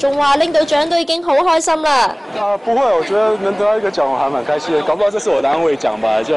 仲話拎到獎都已經好開心啦。啊，不會，我覺得能得到一個獎我還蠻開心嘅，搞不好這是我的安慰獎吧，就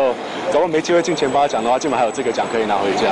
如果沒機會進前八獎的話，今晚還有這個獎可以拿回家。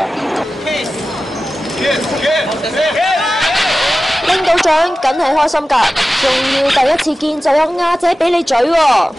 拎到獎梗係開心㗎，仲要第一次見就有亞姐俾你嘴喎。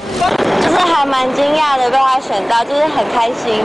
就是還蠻驚訝的被他選到，就是很開心。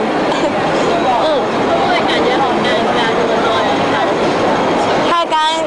嗯，會感覺好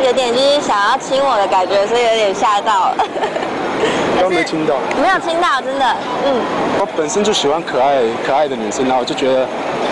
有点就是想要亲我的感觉，所以有点吓到。都沒聽到。没有聽到，真的。嗯。我本身就喜欢可爱可爱的女生，然后我就觉得，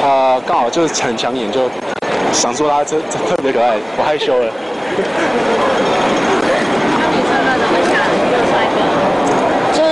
啊、呃，剛好就是很抢眼，就想说她特特别可爱，我害羞了。就是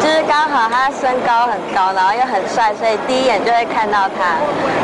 就是剛好他身高很高，然后又很帅，所以第一眼就会看到他，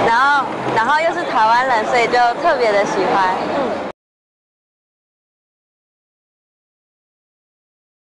然后然后又是台湾人，所以就特别的喜欢。嗯。